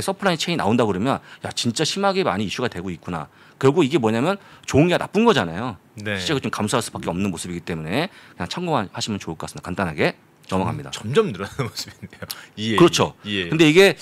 supply chain이 나온다 그러면 야 진짜 심하게 많이 이슈가 되고 있구나. 결국 이게 뭐냐면 좋은 게 나쁜 거잖아요. 네. 실제로 좀 감수할 수밖에 없는 모습이기 때문에 그냥 참고하시면 좋을 것 같습니다. 간단하게 넘어갑니다. 점 점 늘어나는 모습인데요. 예, 그렇죠. 예. 근데 이게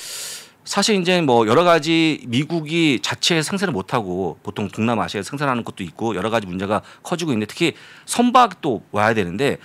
사실 이제 뭐 여러 가지 미국이 자체 생산을 못하고 보통 동남아시아에서 생산하는 것도 있고 여러 가지 문제가 커지고 있는데 특히 선박도 와야 되는데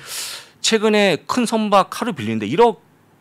최근에 큰 선박 하루 빌리는데 1억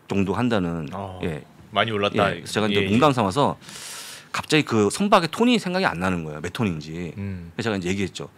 정도 한다는 어, 예, 많이 예. 올랐다. 그래서 제가 이제 예, 예. 농담 삼아서 갑자기 그 선박의 톤이 생각이 안 나는 거예요. 몇 톤인지. 음. 그래서 제가 이제 얘기했죠.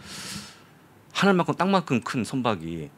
하늘만큼 땅만큼 큰 선박이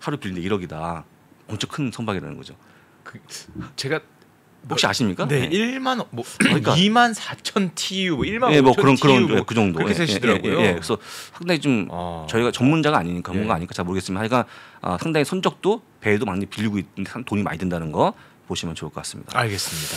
하루 빌리는데 1억이다. 엄청 큰 선박이라는 거죠. 그, 제가 혹시 아십니까? 네, 1만 뭐 그러니까. 2만 4천 TU, 뭐 1만 예, 뭐 5천 그런 TU 그런 뭐 예, 그 정도 그렇게 예, 예, 세시더라고요. 예, 예. 그래서 상당히 좀 아. 저희가 전문자가 아니니까 예. 아니까 잘 모르겠지만 하여간 아, 상당히 선적도 배도 많이 빌리고 있는데 상- 돈이 많이 든다는 거 보시면 좋을 것 같습니다. 알겠습니다.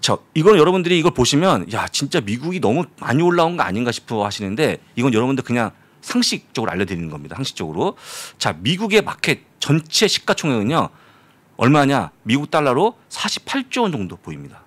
자, 이건 여러분들이 이걸 보시면 야 진짜 미국이 너무 많이 올라온 거 아닌가 싶어 하시는데 이건 여러분들 그냥 상식적으로 알려드리는 겁니다. 상식적으로 자 미국의 마켓 전체 시가총액은요 얼마냐? 미국 달러로 48조 원 정도 보입니다.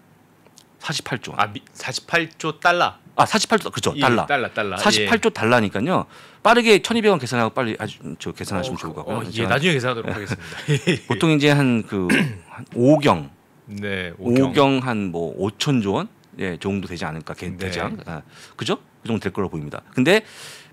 48조 원. 아, 미, 48조 달러. 아 48조 그렇죠 예, 달러. 달러, 달러. 48조 달러니까요. 빠르게 1,200원 계산하고 빨리 아주 저 계산하시면 어, 좋을 것 어, 같고요. 예, 제가 나중에 계산하도록 하겠습니다. 보통 이제 한 그 한 5경, 네, 5경 한뭐 5천조 원 예, 정도 되지 않을까 개- 네. 대장. 아, 그죠? 그 정도 될 거로 보입니다. 근데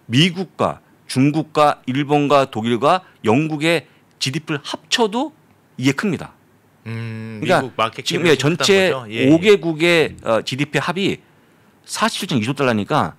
미국과 중국과 일본과 독일과 영국의 GDP를 합쳐도 이게 큽니다. 음, 그러니까 지금 예, 전체? 예, 예. 5개국의 어, GDP 합이 47.2조 달러니까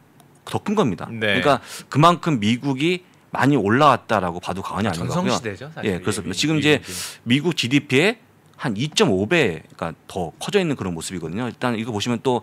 더 큰 겁니다. 네. 그러니까 그만큼 미국이 많이 올라왔다라고 봐도 과언이 아닌 거고요. 시대죠. 사실. 예, 그렇습니다. 미- 지금 이제. 미국 GDP의 한 2.5배가 더 커져 있는 그런 모습이거든요. 일단 이거 보시면 또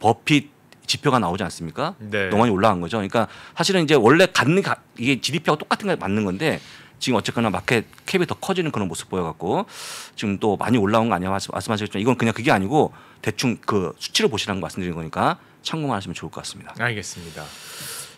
버핏 지표가 나오지 않습니까? 네. 너무 많이 올라간 거죠. 그러니까 사실은 이제 원래 갖는 가, 이게 GDP하고 똑같은 게 맞는 건데 지금 어쨌거나 마켓 캡이 더 커지는 그런 모습 보여갖고 지금 또 많이 올라온 거 아니야 말씀- 말씀하셨지만 이건 그냥 그게 아니고 대충 그 수치를 보시라는 거 말씀드린 거니까 참고만 하시면 좋을 것 같습니다. 알겠습니다.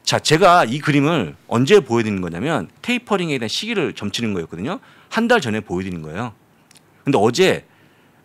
자, 제가 이 그림을 언제 보여드리는 거냐면 테이퍼링에 대한 시기를 점치는 거였거든요. 한 달 전에 보여드린 거예요. 근데 어제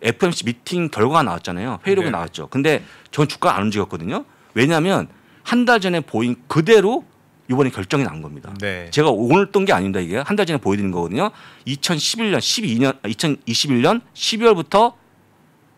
FMC 미팅 결과가 나왔잖아요. 회의록이 네. 나왔죠. 근데 전 주가 안 움직였거든요. 왜냐하면 한 달 전에 보인 그대로 이번에 결정이 난 겁니다. 네. 제가 오늘 뜬 게 아닙니다. 이게 한 달 전에 보여드린 거거든요. 2011년, 12년, 2021년 12월부터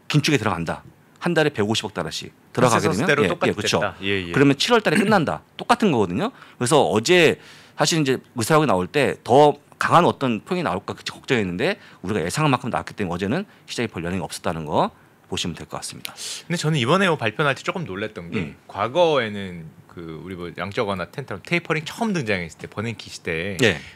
긴축에 들어간다. 한 달에 150억 달러씩 들어가게 되면 예, 예, 그렇죠. 예, 예. 그러면 7월 달에 끝난다. 똑같은 거거든요. 그래서 어제 사실 이제 의사록이 나올 때 더 강한 어떤 표현이 나올까 걱정했는데 우리가 예상한 만큼 나왔기 때문에 어제는 시장이 별 영향이 없었다는 거 보시면 될 것 같습니다. 근데 저는 이번에 뭐 발표할 때 조금 놀랐던 게 음. 과거에는 그 우리 뭐 양적완화 텐트럼 테이퍼링 처음 등장했을 때 버냉키 시대 예.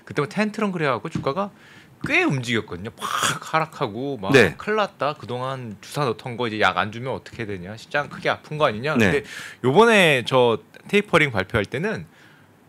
그때 뭐 텐트럼 그래갖고 주가가 꽤 움직였거든요. 팍 하락하고 막 네. 큰일 났다. 그동안 주사 넣던 거 이제 약 안 주면 어떻게 되냐. 시장 크게 아픈 거 아니냐. 네. 근데 요번에 저 테이퍼링 발표할 때는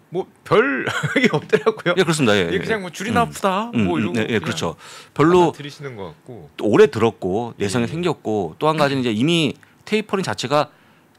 뭐별 이게 없더라고요. 예, 그렇습니다. 예, 이게 예. 그냥 뭐 줄이나 음. 아프다. 음, 뭐 음, 이러고 예, 예, 그렇죠. 별로 들이시는 것 같고. 또 오래 들었고 내성이 예. 생겼고 또 한 가지는 이제 이미 테이퍼링 자체가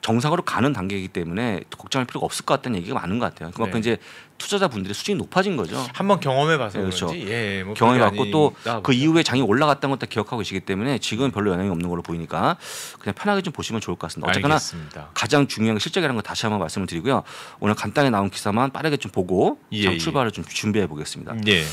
정상으로 가는 단계이기 때문에 걱정할 필요가 없을 것 같다는 얘기가 많은 것 같아요. 그만큼 네. 이제 투자자분들의 수준이 높아진 거죠. 한번 경험해봐서 예, 그렇죠. 예, 뭐 경험해봤고 또 그 이후에 장이 올라갔다는 것도 기억하고 계시기 때문에 지금 별로 영향이 없는 걸로 보이니까 그냥 편하게 좀 보시면 좋을 것 같습니다. 어쨌거나 알겠습니다. 가장 중요한 게 실적이라는 거 다시 한번 말씀을 드리고요. 오늘 간단히 나온 기사만 빠르게 좀 보고 예, 장 예. 출발을 좀 준비해 보겠습니다. 예.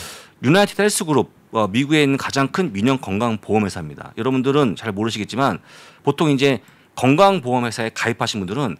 유나이티드 헬스그룹 어, 미국에 있는 가장 큰 민영 건강 보험 회사입니다. 여러분들은 잘 모르시겠지만 보통 이제 건강 보험 회사에 가입하신 분들은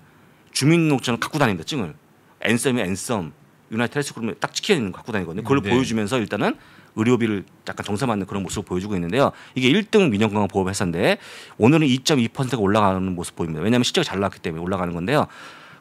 주민등록증을 갖고 다닙니다. 증을 앤썸이 앤썸 유나이티드 헬스그룹에 딱 찍혀 있는 거 갖고 다니거든요. 그걸 네. 보여주면서 일단은 의료비를 약간 정산 받는 그런 모습을 보여주고 있는데요. 이게 1등 민영 건강 보험 회사인데 오늘은 2.2%가 올라가는 모습 보입니다. 왜냐하면 실적이 잘 나왔기 때문에 올라가는 건데요.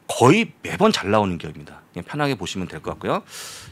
거의 매번 잘 나오는 기업입니다. 그냥 편하게 보시면 될 것 같고요.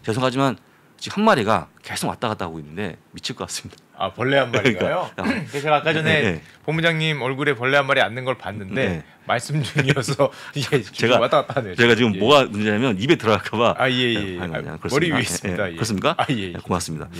죄송하지만 지금 한 마리가 계속 왔다 갔다 하고 있는데 미칠 것 같습니다. 아 벌레 한 마리가요? 그러니까. 그래서 제가 아까 전에 네, 네. 본부장님 얼굴에 벌레 한 마리 앉는 걸 봤는데 네. 말씀 중이어서 이게 제가- 왔다 갔다 하네요. 제가 지금 예. 뭐가 문제냐면 입에 들어갈까봐 아 예예 예, 아니, 아니, 아. 머리 위에 예, 있습니다. 예. 예. 그렇습니까? 아 예. 네, 고맙습니다. 예.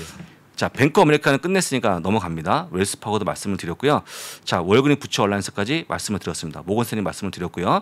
자, 뱅크 아메리카는 끝냈으니까 넘어갑니다. 웰스파고도 말씀을 드렸고요. 자, 월그린 부츠 얼라이언스까지 말씀을 드렸습니다. 모건스탠리 말씀을 드렸고요.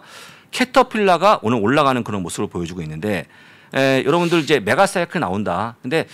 캐터필라가 오늘 올라가는 그런 모습을 보여주고 있는데 에, 여러분들 이제 mega cycle 나온다. 근데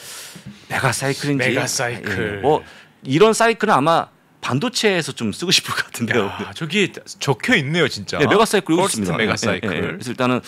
mega cycle인지 mega cycle. 예, 뭐 이런 사이클은 아마 반도체에서 좀 쓰고 싶을 것 같은데요. 야, 저기 적혀 있네요 진짜. 네, mega cycle 여기 있습니다. 메가 예, 예, 사이클. 예. 그래서 일단은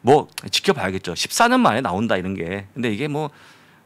뭐 지켜봐야겠죠. 14년 만에 나온다 이런 게. 근데 이게 뭐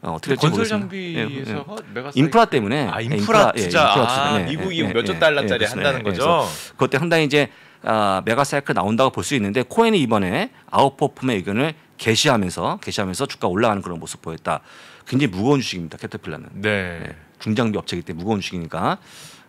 어, 될지 건설 모르겠습니다. 예, 예. 장비에서 메가 인프라 때문에 아 예, 인프라 예, 투자. 인프라 아, 투자. 네, 미국이 예, 몇조 예, 달러짜리 예, 한다는 예, 거죠. 그것 때 상당히 이제 아, mega cycle 나온다고 볼 수 있는데 코웬이 이번에 아웃퍼폼의 의견을 게시하면서 게시하면서 주가 올라가는 그런 모습 보였다. 굉장히 무거운 주식입니다. 캐터필라는 네. 예, 중장비 업체이기 때문에 무거운 주식이니까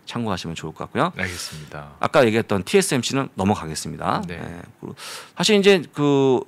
참고하시면 좋을 것 같고요. 알겠습니다. 아까 얘기했던 TSMC는 넘어가겠습니다. 네. 예, 그리고 사실 이제 그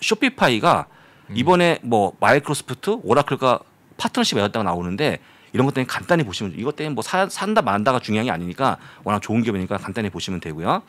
쇼피파이가 음. 이번에 뭐 마이크로소프트, 오라클과 파트너십 맺었다가 나오는데 이런 것 때문에 간단히 보시면 이것 때문에 뭐 사, 산다 만다가 중요한 게 아니니까 워낙 좋은 기업이니까 간단히 보시면 되고요.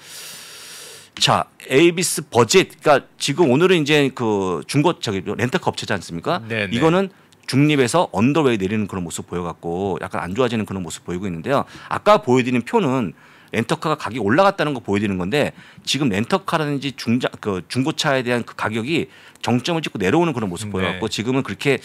자, 에이비스 버짓, 그러니까 지금 오늘은 이제 그 중고 저기 렌터카 업체지 않습니까? 네, 네. 이거는 중립에서 underweight 내리는 그런 모습 보여갖고 약간 안 좋아지는 그런 모습 보이고 있는데요. 아까 보여드린 표는 렌터카가 가격이 올라갔다는 거 보여드리는 건데 지금 렌터카라든지 중자 그 중고차에 대한 그 가격이 정점을 찍고 내려오는 그런 모습 네. 보여갖고 지금은 그렇게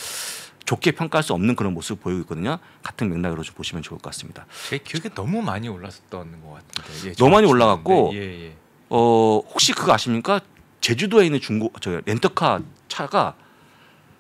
좋게 평가할 수 없는 그런 모습 보이고 있거든요. 같은 맥락으로 좀 보시면 좋을 것 같습니다. 제 기억에 너무 많이 올랐었던 것 같은데. 예, 너무 많이 올라갔고 모르겠는데, 예, 예. 어 혹시 그거 아십니까? 제주도에 있는 중고 저 렌터카 차가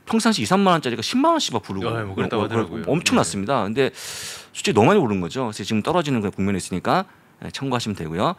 평상시 2, 3만 원짜리가 10만 원씩 막 부르고 네, 뭐 그랬다고 어, 어, 하더라고요. 엄청났습니다. 근데 솔직히 너무 많이 오른 거죠. 그래서 지금 떨어지는 그런 국면에 있으니까 예, 참고하시면 되고요.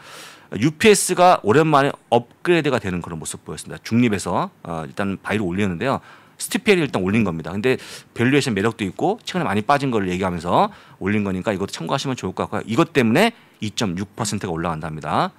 UPS가 오랜만에 업그레이드가 되는 그런 모습 보였습니다. 중립에서 어, 일단 buy를 올리는데요. 스티펠이 일단 올린 겁니다. 근데 valuation 매력도 있고 최근에 많이 빠진 걸 얘기하면서 올린 거니까 이것도 참고하시면 좋을 것 같고요. 이것 때문에 2.6%가 올라간답니다.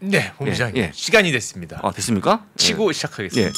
네, 본부장님 예, 예. 시간이 됐습니다. 아 됐습니까? 치고 시작하겠습니다. 예.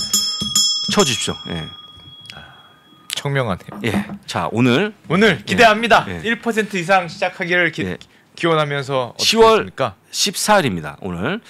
쳐 주십시오. 예. 청명하네요. 예. 자 오늘 오늘 기대합니다. 예. 1% 이상 시작하기를 기, 예. 기원하면서 10월 어떻습니까? 14일입니다. 오늘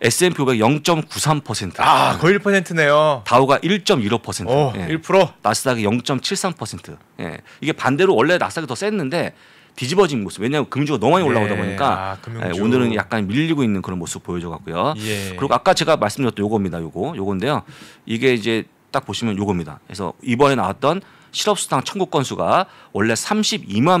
S&P 500 0.93%. 아, 거의 1%네요. 다우가 1.15%. 오, 예. 1%. 나스닥이 0.73%. 예. 이게 반대로 원래 나스닥이 더 셌는데 뒤집어진 모습. 왜냐하면 금주가 너무 많이 올라오다 예, 보니까 아. 예, 오늘은 약간 밀리고 있는 그런 모습 보여줘 갖고요. 예. 그리고 아까 제가 말씀드렸던 요겁니다. 요거. 요건데요. 이게 이제 딱 보시면 요겁니다. 그래서 이번에 나왔던 실업수당 청구 건수가 원래 32만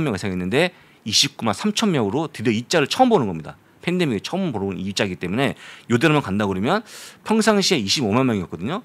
명 이상했는데 29만 3천 명으로 드디어 이 자를 처음 보는 겁니다. 팬데믹에 처음 보는 이 자이기 때문에 요대로만 간다 그러면 평상시에 25만 명이었거든요.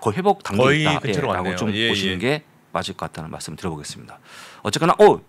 거의 회복 단계에 거의 있다. 그쪽으로 라고 왔네요. 좀 예, 보시는 예. 게 맞을 것 같다는 말씀 드려보겠습니다. 어쨌거나 어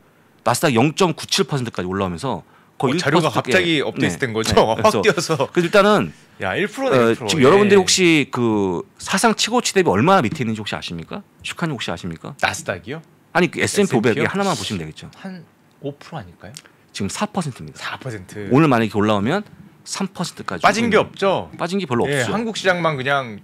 나스닥 0.97%까지 올라오면서 거의 어, 자료가 1%에 갑자기 업데이트된 네, 거죠. 네. 확 뛰어서. 그 일단은 야, 1%네. 어, 1%. 지금 예. 여러분들이 혹시 그 사상 최고치 대비 얼마나 밑에 있는지 혹시 아십니까? 슈카님 혹시 아십니까? 나스닥이요? 아니 그 S&P 500이 S&P 요? 하나만 보시면 되겠죠. 한 5% 아닐까요? 지금 4%입니다. 4%. 오늘 만약에 올라오면 3%까지 빠진 게 없죠. 빠진 게 별로 예, 없죠. 한국 시장만 그냥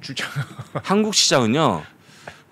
줄창. 한국 시장은요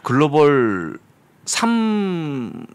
글로벌 3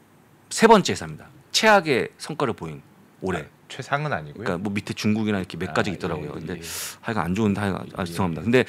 세 번째 회사입니다. 최악의 성과를 보인 올해. 최상은 아니고요. 그러니까 뭐 밑에 중국이나 이렇게 몇 가지 아, 있더라고요. 예, 근데 예. 하여간 안 좋은데 하여간 아, 예. 죄송합니다. 근데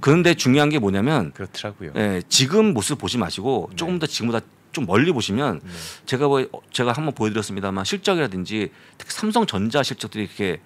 그런데 중요한 게 뭐냐면 그렇더라고요. 예, 지금 모습 보지 마시고 네. 조금 더 지금보다 좀 멀리 보시면 네. 제가 뭐 제가 한번 보여드렸습니다만 실적이라든지 특히 삼성전자 실적들이 이렇게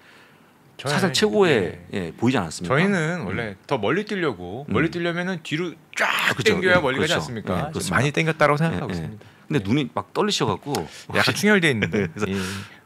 저는- 사상 최고의 예. 예, 보이지 않았습니까? 저희는 원래 더 멀리 뛰려고 음. 멀리 뛰려면은 뒤로 쫙 아, 그쵸. 당겨야 예, 멀리 가지 그렇죠. 않습니까? 예, 좀 그렇습니다. 많이 당겼다고 생각하고 예, 예. 있습니다. 근데 눈이 막 떨리셔갖고 약간 충혈돼 있는데. 그래서 예.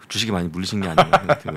주식이 많이 물리신 게 아니에요.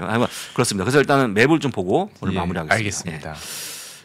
하여간 그렇습니다. 그래서 일단은 맵을 좀 보고 오늘 예, 마무리하겠습니다. 알겠습니다. 예.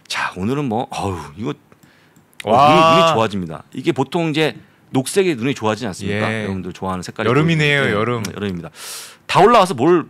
자 오늘은 뭐 어우 이거 어, 와. 눈이, 눈이 좋아집니다. 이게 보통 이제 녹색이 눈이 좋아지지 않습니까? 예. 여러분들 좋아하는 색깔이 여름이네요, 보이는데, 여름. 음, 여름입니다. 다 올라와서 뭘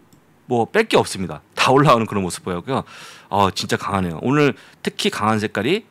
뭐 뺄 게 없습니다. 다 올라오는 그런 모습 보였고요. 어 진짜 강하네요. 오늘 특히 강한 색깔이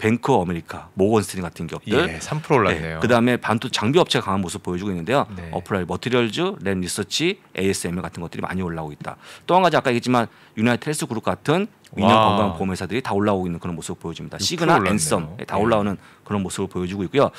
뱅크 어메리카, 모건스탠 같은 기업들. 예, 3% 올랐네요. 그 다음에 반도체 장비 업체가 강한 모습 보여주고 있는데요. 네. 어플라이 머티리얼즈, 램 리서치, ASML 같은 것들이 많이 올라오고 있다. 또 한 가지 아까 얘기했지만 유나이티드 헬스 그룹 같은 위험 와. 건강 보험 회사들이 다 올라오고 있는 그런 모습을 보여줍니다. 6% 시그나, 올랐네요. 앤썸 다 예. 올라오는 그런 모습을 보여주고 있고요.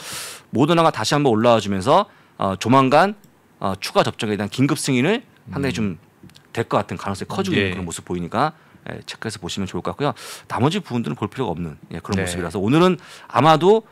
모더나가 다시 한번 올라와 주면서 어, 조만간 어, 추가 접종에 대한 긴급 승인을 상당히 좀될 것 같은 가능성이 커지고 있는 예. 그런 모습 보이니까 예, 체크해서 보시면 좋을 것 같고요. 나머지 부분들은 볼 필요가 없는 예, 그런 네. 모습이라서 오늘은 아마도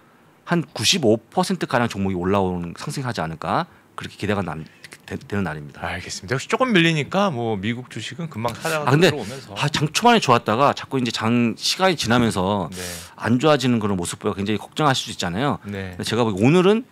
한 95% 가량 종목이 올라오는 상승하지 않을까 그렇게 기대가 난, 되, 는 날입니다. 알겠습니다. 역시 조금 밀리니까 뭐 미국 주식은 금방 찾아가 아, 근데 들어오면서. 아, 장 초반에 좋았다가 자꾸 이제 장 시간이 지나면서 네. 안 좋아지는 그런 모습 보여 굉장히 걱정하실 수 있잖아요. 네. 제가 보기 오늘은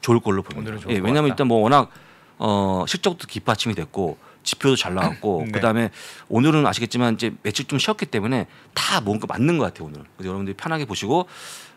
좋을 걸로 보입니다. 오늘은 좋을 예, 것 왜냐하면. 일단 뭐 워낙 어, 실적도 뒷받침이 됐고 지표도 잘 나왔고 네. 그다음에 오늘은 아시겠지만 이제 며칠 좀 쉬었기 때문에 다 뭔가 맞는 것 같아요 오늘. 그래서 여러분들이 편하게 보시고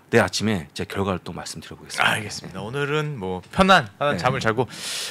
내일 아침에 제 결과를 또 말씀드려보겠습니다. 알겠습니다. 오늘은 뭐 편한 편한 네. 잠을 자고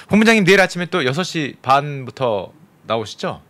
본부장님 내일 아침에 또 6시 반부터 나오시죠?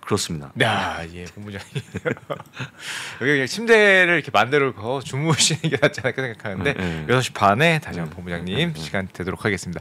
그렇습니다. 네, 아, 예, 본부장님. 여기 그냥 침대를 이렇게 만들어 거 주무시는 게 낫지 않을까 생각하는데 네, 네. 6시 반에 다시 한번 네, 본부장님 네, 네. 시간 되도록 하겠습니다.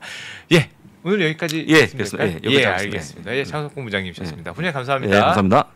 예. 오늘 여기까지 예, 됐습니다. 예, 예. 알겠습니다. 예, 창석 본부장님이셨습니다. 본부장님 예, 감사합니다. 감사합니다.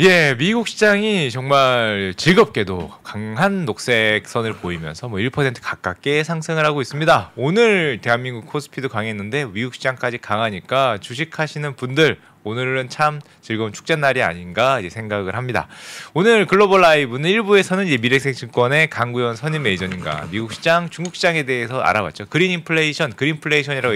예, 미국 시장이 정말 즐겁게도 강한 녹색 선을 보이면서 뭐 1% 가깝게 상승을 하고 있습니다. 오늘 대한민국 코스피도 강했는데 미국 시장까지 강하니까 주식하시는 분들 오늘은 참 즐거운 축제 날이 아닌가 이제 생각을 합니다. 오늘 글로벌 라이브는 1부에서는 이제 미래에셋증권의 강구현 선임 매니저님과 미국 시장, 중국 시장에 대해서 알아봤죠. green 인플레이션, greenflation이라고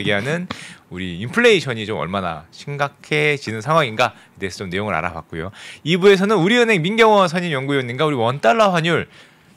얘기하는 우리 인플레이션이 좀 얼마나 심각해지는 상황인가 에 대해서 좀 내용을 알아봤고요. 2부에서는 우리은행 민경원 선임 연구위원님과 우리 원 달러 환율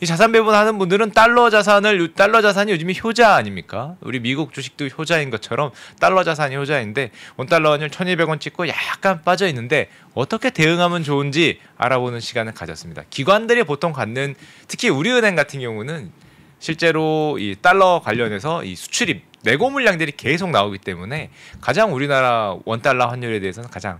이 자산 배분하는 분들은 달러 자산을 달러 자산이 요즘에 효자 아닙니까? 우리 미국 주식도 효자인 것처럼 달러 자산이 효자인데 원 달러 환율 1,200원 찍고 약간 빠져 있는데 어떻게 대응하면 좋은지 알아보는 시간을 가졌습니다. 기관들이 보통 갖는 특히 우리은행 같은 경우는 실제로 이 달러 관련해서 이 수출입 내고 물량들이 계속 나오기 때문에 가장 우리나라 원 달러 환율에 대해서는 가장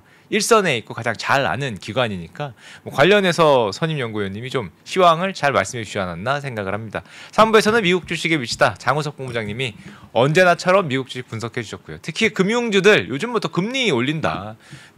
일선에 있고 가장 잘 아는 기관이니까 뭐 관련해서 선임 연구위원님이 좀 시황을 잘 말씀해 주지 않았나 생각을 합니다. 3부에서는 미국 주식에 미치다 장우석 본부장님이 언제나처럼 미국 주식 분석해 주셨고요. 특히 금융주들 요즘부터 금리 올린다는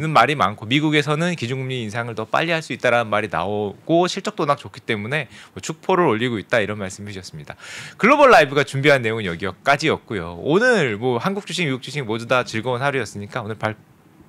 말이 많고 미국에서는 기준금리 인상을 더 빨리 할 수 있다라는 말이 나오고 실적도 워낙 좋기 때문에 뭐 축포를 올리고 있다 이런 말씀 해 주셨습니다. 글로벌 라이브가 준비한 내용은 여기까지였고요. 오늘 뭐 한국 주식, 미국 주식 모두 다 즐거운 하루였으니까 오늘 발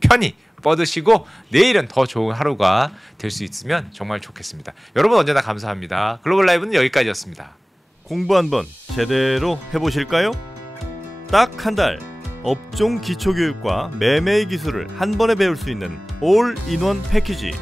편히 뻗으시고 내일은 더 좋은 하루가 될 수 있으면 정말 좋겠습니다. 여러분 언제나 감사합니다. 글로벌 라이브는 여기까지였습니다. 공부 한번 제대로 해보실까요? 딱 한 달 업종 기초교육과 매매의 기술을 한 번에 배울 수 있는 올인원 패키지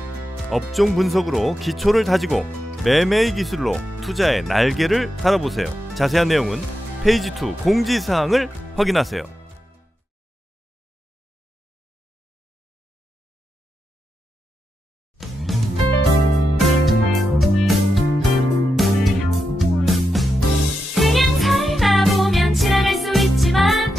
업종 분석으로 기초를 다지고 매매의 기술로 투자의 날개를 달아보세요. 자세한 내용은 페이지 2 공지사항을 확인하세요.